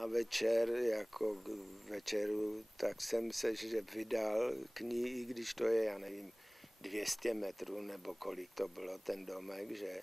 na večer, jako k večeru, tak jsem se že vydal k ní, i když to je, já nevím, 200 metrů nebo kolik to bylo ten domek, že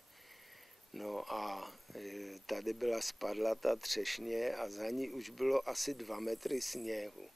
No a e, tady byla spadla ta třešně a za ní už bylo asi dva metry sněhu.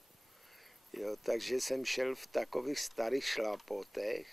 Jo, takže jsem šel v takových starých šlapotech,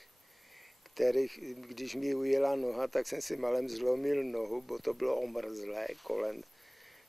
kterých, když mi ujela noha, tak jsem si malem zlomil nohu, bo to bylo omrzlé kolem,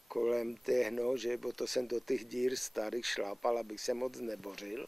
kolem té nože, bo to jsem do těch dír starých šlápal, abych se moc nebořil.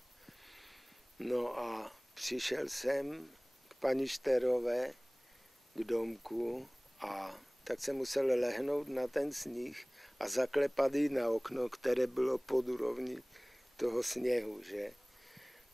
No a přišel jsem k paní Šterové, k domku a tak jsem musel lehnout na ten sníh a zaklepat jí na okno, které bylo pod úrovní toho sněhu, že?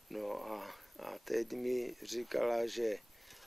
No a, a teď mi říkala, že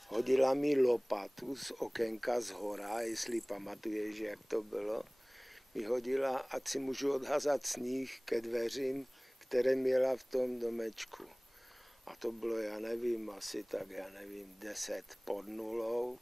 hodila mi lopatu z okénka z hora, jestli pamatuješ, jak to bylo. Mi hodila, ať si můžu odhazat sníh ke dveřím, které měla v tom domečku. A to bylo, já nevím, asi tak, já nevím, deset pod nulou.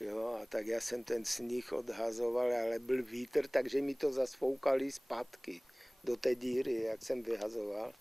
Jo, a tak já jsem ten sníh odhazoval, ale byl vítr, takže mi to zasfoukali zpátky do té díry, jak jsem vyhazoval.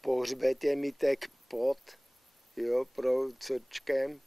Po hřbetě mi tek pot, jo, pro crčkem.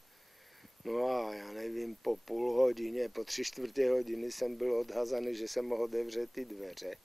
No a já nevím, po půl hodině, po tři čtvrtě hodiny jsem byl odhazaný, že jsem mohl otevřet ty dveře.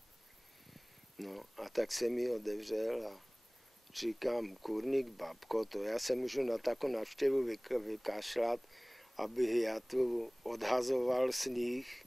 No a tak jsem mi otevřel a říkám, kurník, babko, to já se můžu na takovou návštěvu vykašlat, abych já tu odhazoval sníh,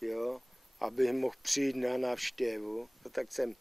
jo, abych mohl přijít na návštěvu. No, tak jsem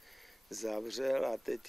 zavřel a teď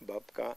babka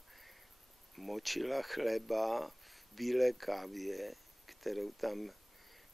močila chleba v bílé kávě, kterou tam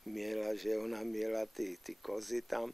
měla, že ona měla ty, ty kozy tam,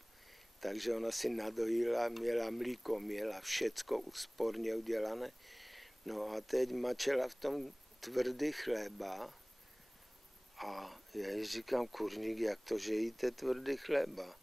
takže ona si nadojila, měla mlíko, měla všecko úsporně udělané. No a teď mačela v tom tvrdý chleba a já jí říkám, kurník, jak to, že jíte tvrdý chleba?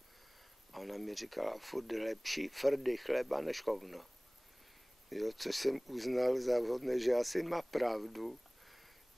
A ona mi říkala, furt lepší tvrdý chleba než hovno. Jo, což jsem uznal za vhodné, že asi má pravdu.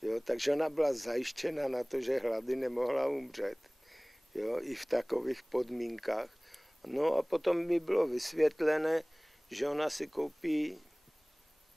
Jo, takže ona byla zajištěna na to, že hlady nemohla umřet. Jo, i v takových podmínkách. No a potom mi bylo vysvětlené, že ona si koupí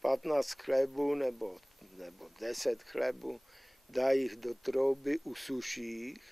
15 chlebů nebo, nebo 10 chlebů, dá jich do trouby, usuší jich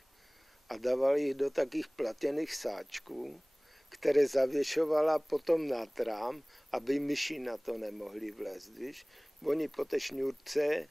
a dával jich do takých platěných sáčků, které zavěšovala potom na trám, aby myši na to nemohli vlézt, víš. Oni po té šňůrce,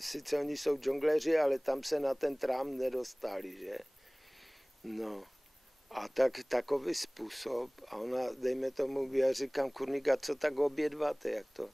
sice oni jsou džongleři, ale tam se na ten trám nedostali, že. No, a tak takový způsob, a ona, dejme tomu, já říkám, kurníka, co tak obědváte, jak to?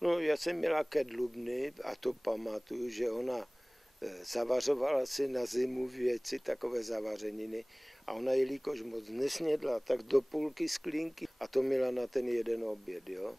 No, já jsem měla kedlubny a to pamatuju, že ona e, zavařovala si na zimu věci, takové zavařeniny, a ona, jelikož moc nesnědla, tak do půlky sklínky a to měla na ten jeden oběd, jo.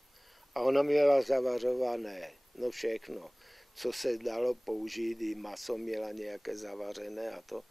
A ona měla zavařované, no všechno, co se dalo použít, i maso měla nějaké zavařené a to.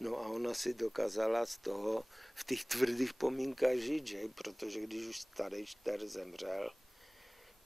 No a ona si dokázala z toho v těch tvrdých pomínkách žít, že? protože když už starý šter zemřel,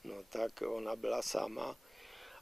no tak ona byla sama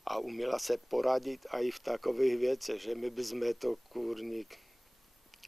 a uměla se poradit i v takových věcech, že my bychom to kurník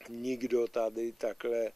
nikdo tady takhle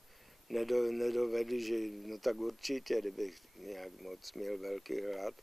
nedo, nedovedl, že no tak určitě, kdybych nějak moc měl velký hlad,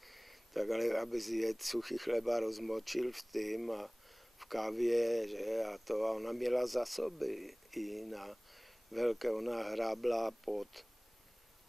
tak ale aby si jet suchý chleba rozmočil v tým a v kávě, že? A to a ona měla zásoby i na velké, ona hrábla pod,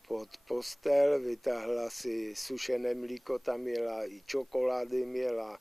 pod postel, vytáhla si sušené mlíko, tam měla i čokolády, měla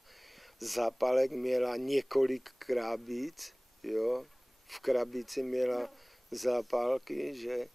zapalek, měla několik krábic, jo, v krabici měla zápalky, že?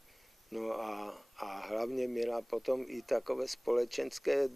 No a, a hlavně měla potom i takové společenské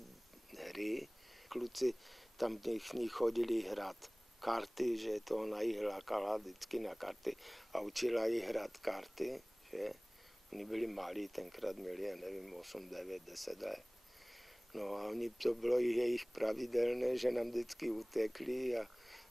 hry. Kluci tam v ní chodili hrát karty, že to ona jí hlákala vždycky na karty a učila jí hrát karty, že oni byli malí, tenkrát měli, já nevím, 8, 9, 10 let. No a oni, to bylo jejich pravidelné, že nám vždycky utekli a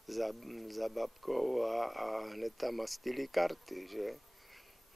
za, za babkou a, a hned tam mastili karty, že?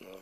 No.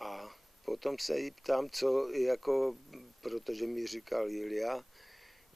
A potom se jí ptám, co jako, protože mi říkal Julia,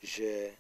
že,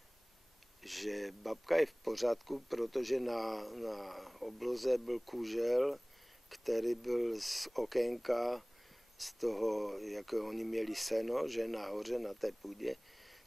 že babka je v pořádku, protože na, na obloze byl kužel, který byl z okénka z toho, jak oni měli seno, že nahoře na té půdě,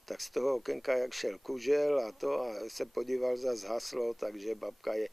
tak z toho okénka, jak šel kužel a to a se podíval za zhaslo, takže babka je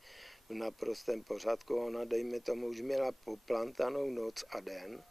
v naprostém pořádku. Ona, dejme tomu, už měla poplantanou noc a den,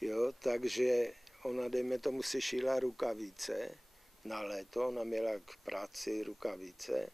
jo, takže ona, dejme tomu, si šila rukavice na léto, ona měla k práci rukavice,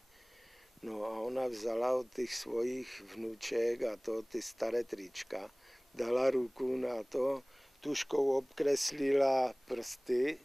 no a ona vzala od těch svojich vnuček a to ty staré trička, dala ruku na to, tuškou obkreslila prsty,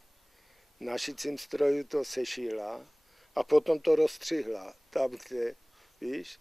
na šicím stroju to sešila a potom to rozstřihla tam, kde, víš,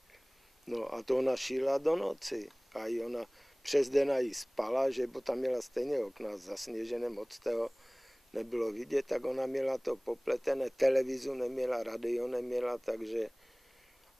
no a to ona šila do noci a i ona přes den jí spala, že bo tam měla stejně okna zasněžené, moc toho nebylo vidět, tak ona měla to popletené, televizu neměla, radio neměla, takže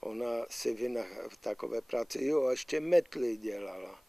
ona si vyna v takové práci, jo, a ještě metly dělala,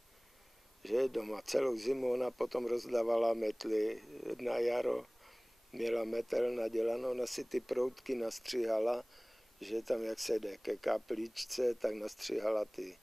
že doma celou zimu ona potom rozdávala metly na jaro, měla metel nadělanou, ona si ty proutky nastříhala, že tam jak se jde ke kapličce, tak nastříhala ty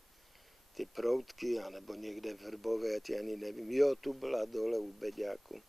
ty proutky, anebo někde vrbové, já ti ani nevím. Jo, tu byla dole u Beďáku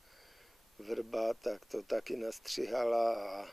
vrba, tak to taky nastřihala a,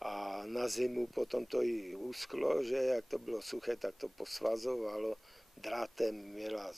a na zimu potom to jí usklo, že jak to bylo suché, tak to posvazovalo. Drátem měla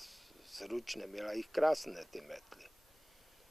zručné, měla jich krásné ty metly.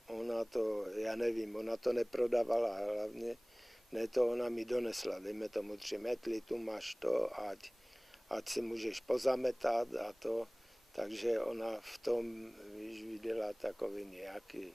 Ona to, já nevím, ona to neprodávala hlavně, ne to ona mi donesla, dejme tomu tři metly, tu máš to, ať ať si můžeš pozametat a to. Takže ona v tom, víš, viděla takový nějaký,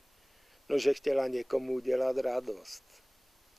no že chtěla někomu udělat radost,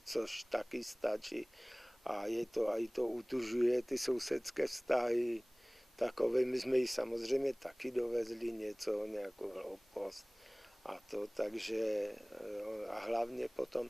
což taky stačí. A je to, a i to utužuje ty sousedské vztahy, takové, my jsme jí samozřejmě taky dovezli něco, nějakou hloupost a to, takže a hlavně potom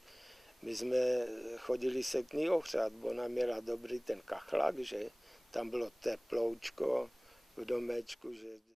my jsme chodili se k ní ohřát, bo ona měla dobrý ten kachlak, že, tam bylo teploučko v domečku, že